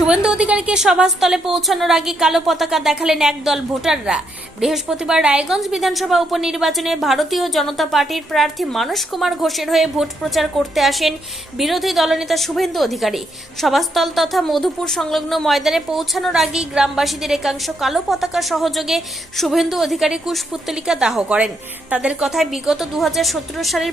শুভেন্দু অধিকারীকে সভাস্থলে পৌঁছানোর আগে কালো পতাকা দেখালেন একদল ভোটাররা। বৃহস্পতিবার রায়গঞ্জ বিধানসভা উপনির্বাচনে ভারতীয় জনতা পার্টির প্রার্থী মানস কুমার ঘোষের হয়ে ভোট প্রচার করতে আসেন বিরোধী দলনেতা শুভেন্দু অধিকারী। সভাস্থল তথা মধুপুর সংলগ্ন ময়দানে পৌঁছানোর আগেই গ্রামবাসীদের একাংশ কালো পতাকা সহযোগে শুভেন্দু অধিকারী কুশপুত্তলিকা দাহ করেন। তাদের কথায় বিগত দু হাজার সতেরো সালের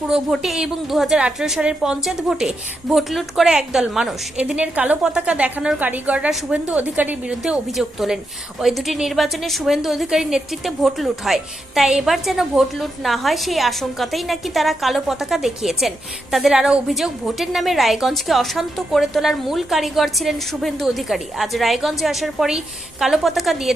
পুরো ভোটে এবং দু হাজার আঠেরো সালের পঞ্চায়েত ভোটে ভোট লুট করে একদল মানুষ। এদিনের কালো পতাকা দেখানোর কারিগররা শুভেন্দু অধিকারীর বিরুদ্ধে অভিযোগ তোলেন। ওই দুটি নির্বাচনে শুভেন্দু অধিকারীর নেতৃত্বে ভোট লুট হয়। তাই এবার যেন ভোট লুট না হয় সেই আশঙ্কাতেই নাকি তারা কালো পতাকা দেখিয়েছেন। তাদের আরও অভিযোগ, ভোটের নামে রায়গঞ্জকে অশান্ত করে তোলার মূল কারিগর ছিলেন শুভেন্দু অধিকারী। আজ রায়গঞ্জে আসার পরেই কালো পতাকা দিয়ে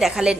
দেখালেন।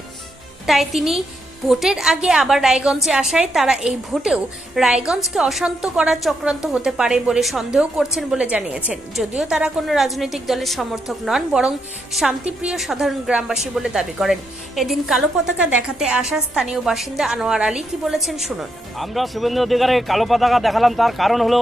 তাই তিনি ভোটের আগে আবার রায়গঞ্জে আসায় তারা এই ভোটেও রায়গঞ্জকে অশান্ত করার চক্রান্ত হতে পারে বলে সন্দেহ করছেন বলে জানিয়েছেন। যদিও তারা কোনো রাজনৈতিক দলের সমর্থক নন, বরং শান্তিপ্রিয় সাধারণ গ্রামবাসী বলে দাবি করেন। এদিন কালো পতাকা দেখাতে আসা স্থানীয় বাসিন্দা আনোয়ার আলী কি বলেছেন শুনুন। আমরা শুভেন্দু অধিকারী কালো পতাকা দেখালাম, তার কারণ হলো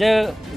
যে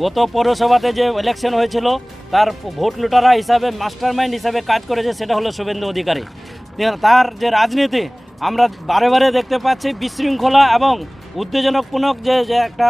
গত পৌরসভাতে যে ইলেকশন হয়েছিল, তার ভোট লুটারা হিসাবে মাস্টার মাইন্ড হিসাবে কাজ করেছে, সেটা হলো শুভেন্দু অধিকারী। তার যে রাজনীতি আমরা বারে বারে দেখতে পাচ্ছি বিশৃঙ্খলা এবং উত্তেজনকপূর্ণক যে যে একটা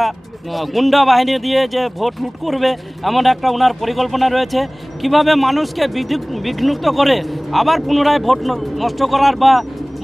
গুন্ডা বাহিনী দিয়ে যে ভোট লুট করবে, এমন একটা ওনার পরিকল্পনা রয়েছে। কীভাবে মানুষকে বিঘ্নুত করে আবার পুনরায় ভোট নষ্ট করার বা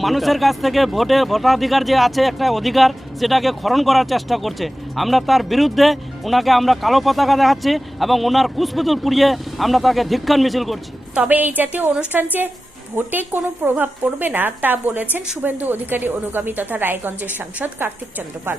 মানুষের কাছ থেকে ভোটের ভোটাধিকার যে আছে একটা অধিকার, সেটাকে খরণ করার চেষ্টা করছে। আমরা তার বিরুদ্ধে ওনাকে আমরা কালো পতাকা দেখাচ্ছি এবং ওনার কুশপুতুল পুড়িয়ে আমরা তাকে ধিক্ষার মিছিল করছি। তবে এই জাতীয় অনুষ্ঠান যে ভোটে কোনো প্রভাব পড়বে না তা বলেছেন শুভেন্দু অধিকারী অনুগামী তথা রায়গঞ্জের সাংসদ কার্তিক চন্দ্রপাল।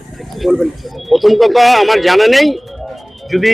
প্রথম কথা আমার জানা নেই। যদি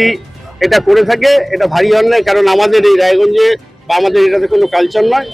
এটা করে থাকে এটা ভারী অন্যায় কারণ আমাদের এই রায়গঞ্জে বা আমাদের এটাতে কোনো কালচার নয়।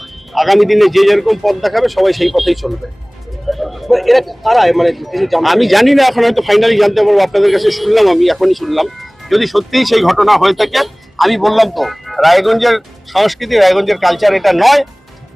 আগামী দিনে যে যেরকম পথ দেখাবে সবাই সেই পথেই চলবে। মানে এরা কারা? মানে আমি জানি না এখন হয়তো ফাইনালি জানতে পারব আপনাদের কাছে শুনলাম আমি এখনই শুনলাম। যদি সত্যিই সেই ঘটনা হয়ে থাকে আমি বললাম তো রায়গঞ্জের সংস্কৃতি রায়গঞ্জের কালচার এটা নয়।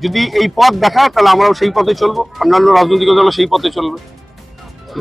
যদি এই পথ দেখায়, তাহলে আমরাও সেই পথে চলবো, অন্যান্য রাজনৈতিক দলও সেই পথে চলবে।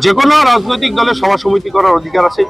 যে কোনো রাজনৈতিক দলের সভা সমিতি করার অধিকার আছে,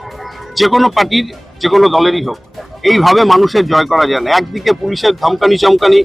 যে কোনো পার্টির, যে কোনো দলেরই হোক। এইভাবে মানুষের জয় করা যায় না। একদিকে পুলিশের ধমকানি চমকানি,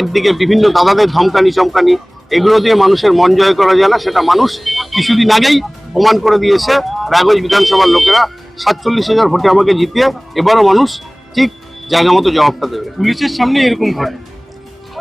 একদিকে বিভিন্ন দাদাদের ধমকানি চমকানি, এগুলো দিয়ে মানুষের মন জয় করা যায় না। সেটা মানুষ কিছুদিন আগেই প্রমাণ করে দিয়েছে। রায়গঞ্জ বিধানসভার লোকেরা সাতচল্লিশ হাজার ভোটে আমাকে জিতিয়ে, এবারও মানুষ ঠিক জায়গা মতো জবাবটা দেবে। পুলিশের সামনে এরকম ঘটে।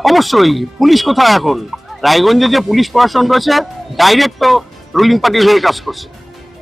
অবশ্যই পুলিশ কোথায় এখন রায়গঞ্জে যে পুলিশ প্রশাসন রয়েছে ডাইরেক্ট তো রুলিং পার্টির হয়ে কাজ করছে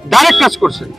ডাইরেক্ট কাজ করছেন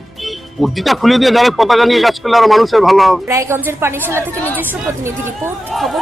উর্দিটা খুলে দিয়ে ডাইরেক্ট পতাকা নিয়ে কাজ করলে আরও মানুষের ভালো হবে রায়গঞ্জের পানিশালা থেকে নিজস্ব প্রতিনিধি রিপোর্ট খবর